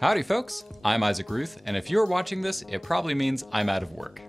Howdy, folks. I'm Isaac Ruth, and if you're watching this, it probably means I'm out of work.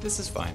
This is fine.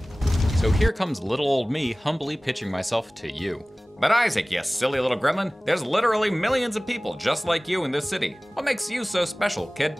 So here comes little old me humbly pitching myself to you. But Isaac, you silly little gremlin, there's literally millions of people just like you in this city. What makes you so special, kid?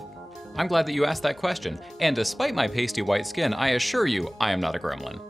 I'm glad that you asked that question, and despite my pasty white skin, I assure you I am not a gremlin.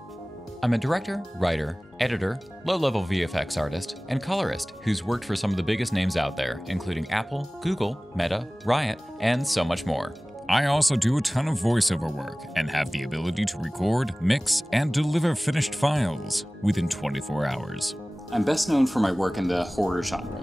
I'm a director, writer, editor, low level VFX artist, and colorist who's worked for some of the biggest names out there, including Apple, Google, Meta, Riot, and so much more. I also do a ton of voiceover work and have the ability to record, mix, and deliver finished files within 24 hours. I'm best known for my work in the horror genre,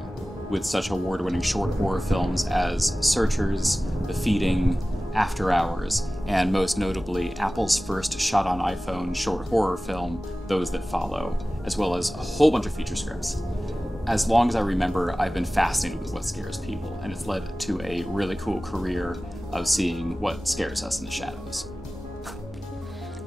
with such award winning short horror films as Searchers, The Feeding, After Hours, and most notably Apple's first shot on iPhone short horror film, Those That Follow, as well as a whole bunch of feature scripts. As long as I remember, I've been fascinated with what scares people, and it's led to a really cool career of seeing what scares us in the shadows.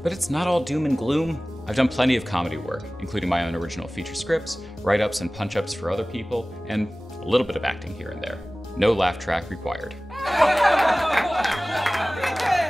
But it's not all doom and gloom. I've done plenty of comedy work, including my own original feature scripts, write ups and punch ups for other people, and a little bit of acting here and there. No laugh track required.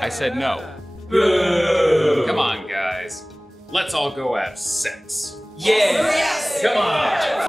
I said no. Boo! Come on, guys. Let's all go have sex. Yes! Come on!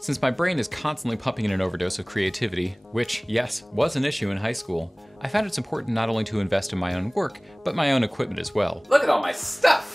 Since my brain is constantly pumping in an overdose of creativity, which, yes, was an issue in high school, I found it's important not only to invest in my own work, but my own equipment as well. Look at all my stuff!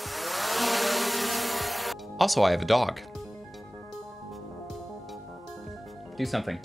Also, I have a dog. Do something.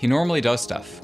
He normally does stuff.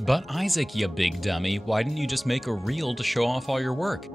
But Isaac, you big dummy, why didn't you just make a reel to show off all your work?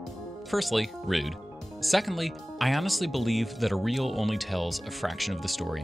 Firstly, rude. Secondly, I honestly believe that a reel only tells a fraction of the story.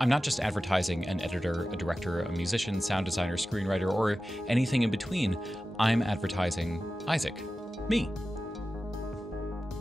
I'm not just advertising an editor, a director, a musician, sound designer, screenwriter, or anything in between. I'm advertising Isaac, me.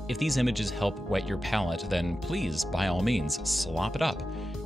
If these images help whet your palate, then please, by all means, slop it up.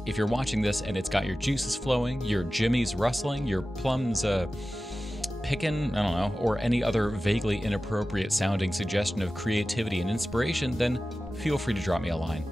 If you're watching this and it's got your juices flowing, your jimmies rustling, your plums, uh, pickin', I don't know, or any other vaguely inappropriate sounding suggestion of creativity and inspiration, then feel free to drop me a line.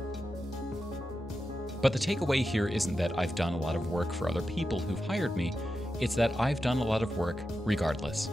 But the takeaway here isn't that I've done a lot of work for other people who've hired me, it's that I've done a lot of work regardless.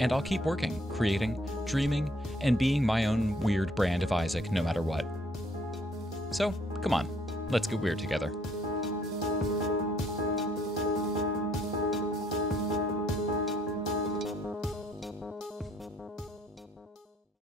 And I'll keep working, creating, dreaming, and being my own weird brand of Isaac no matter what. So, come on, let's get weird together.